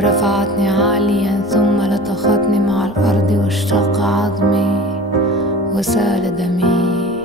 ورفعتني عاليا ثم لطختني مع الأرض واشتق عظمي وسال دمي.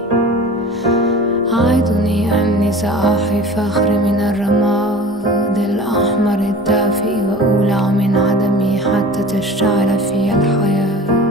عايدني أني سأحي فخر من الرماد الأحمر الدافئ وأولع من عدمي حتى تشتعل في الحياة.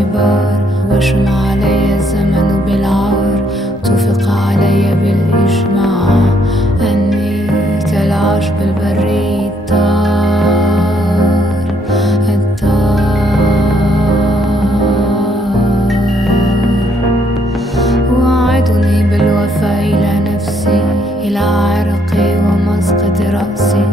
الاعتبار وشمع علي الزمن بالعار. توفق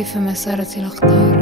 كيف ما سارت الأقدار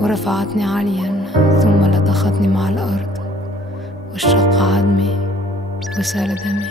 ورفعتني عاليا ثم لطختني مع الأرض واشتق عدمي وسال دمي.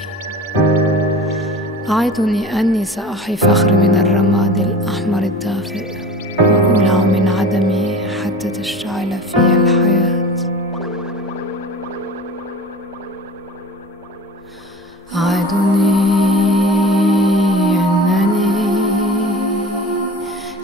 أعدني أني سأحي فخر من الرماد الأحمر الدافئ وأولع من عدمي حتى تشتعل في الحياة.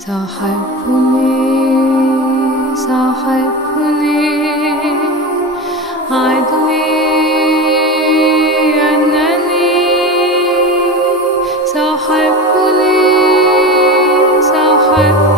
سأحبني سأحبني أعدني أنني سأحبني سأحبني